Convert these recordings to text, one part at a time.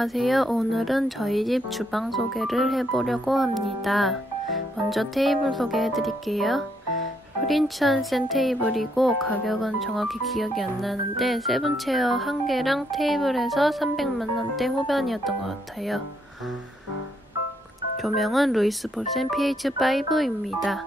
안녕하세요. 오늘은 저희 집 주방 소개를 해보려고 합니다. 먼저 테이블 소개해 드릴게요. 프린츠 한센 테이블이고 가격은 정확히 기억이 안 나는데 세븐체어 한 개랑 테이블에서 300만원대 후반이었던 것 같아요. 조명은 루이스 볼센 PH5입니다.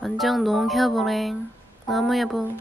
완전 농협은행 너무 예뻐.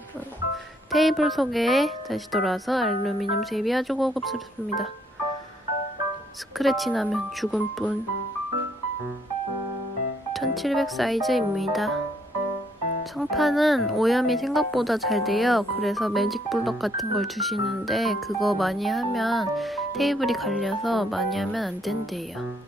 테이블 소개에 다시 돌아와서 알루미늄 셉이 아주 고급스럽습니다. 스크래치 나면 죽은 뿐. 1700 사이즈입니다. 성판은 오염이 생각보다 잘 돼요. 그래서 매직 블럭 같은 걸 주시는데 그거 많이 하면 테이블이 갈려서 많이 하면 안 된대요.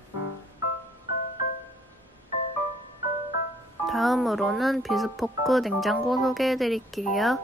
다음으로는 비스포크 냉장고 소개해 드릴게요.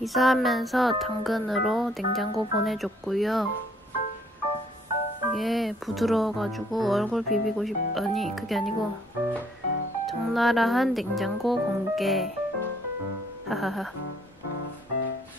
이사하면서 당근으로 냉장고 보내줬고요. 이게 부드러워가지고 얼굴 비비고 싶, 아니, 그게 아니고, 적나라한 냉장고 공개. 하하하.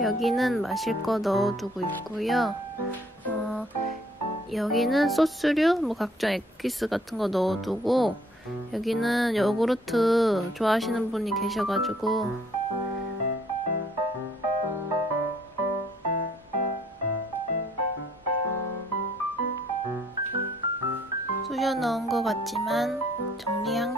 여기는 마실 거 넣어두고 있고요. 어, 여기는 소스류, 뭐 각종 엑기스 같은 거 넣어두고, 여기는 요구르트 좋아하시는 분이 계셔가지고,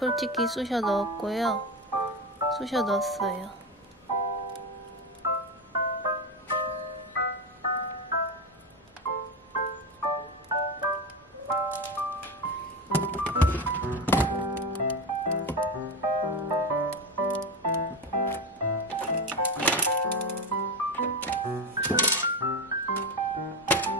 솔직히 쑤셔 넣었고요. 쑤셔 넣었어요.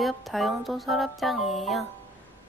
고옆 다용도 서랍장이에요.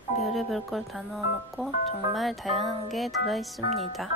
별의별 걸 다 넣어놓고 정말 다양한 게 들어있습니다.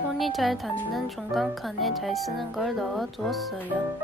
손이 잘 닿는 중간 칸에 잘 쓰는 걸 넣어 두었어요.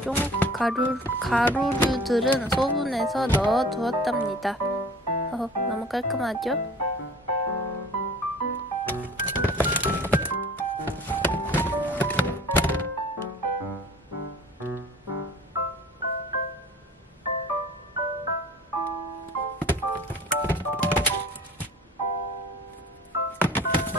각종 가루, 가루류들은 소분해서 넣어 두었답니다. 어, 너무 깔끔하죠?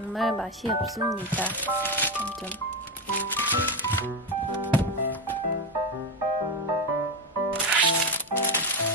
정말 맛이 없습니다. 점점.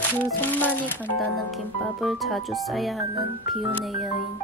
그 손만이 간다는 김밥을 자주 싸야 하는 비운의 여인.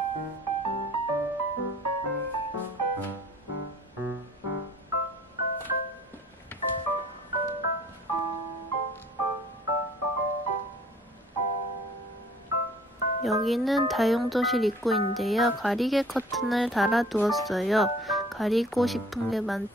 다용도실 입구인데요. 가리개 커튼을 달아두었어요. 가리고 싶은 게 많...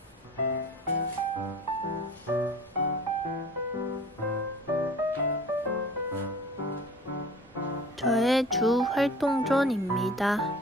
저의 주 활동존입니다.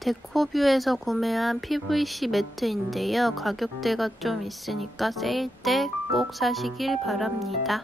데코뷰에서 구매한 PVC 매트인데요. 가격대가 좀 있으니까 세일 때 꼭 사시길 바랍니다.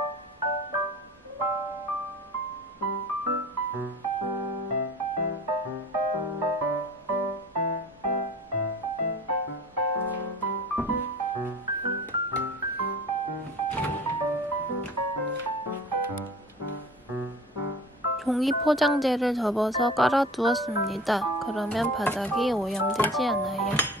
종이 포장재를 접어서 깔아두었습니다. 그러면 바닥이 오염되지 않아요.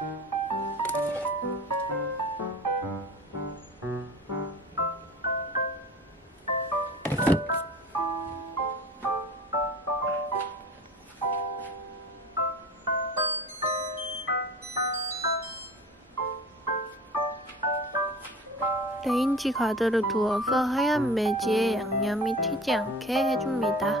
김치 가득을 두어서 하얀 매지에 양념이 튀지 않게 해줍니다.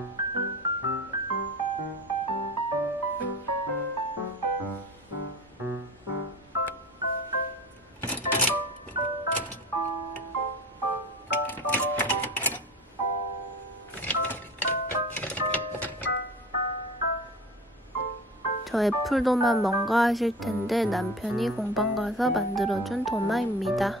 저 애플도만 뭔가 하실 텐데 남편이 공방 가서 만들어준 도마입니다.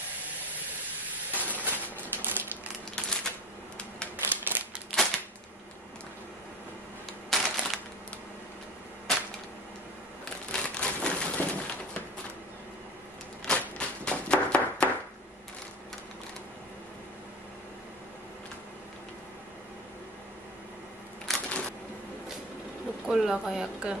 콜라가 약간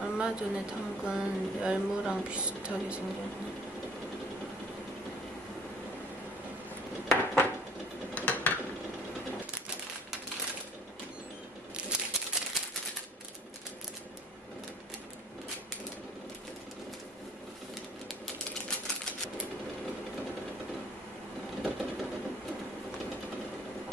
얼마 전에 담근 열무랑 비슷하게 생겼네.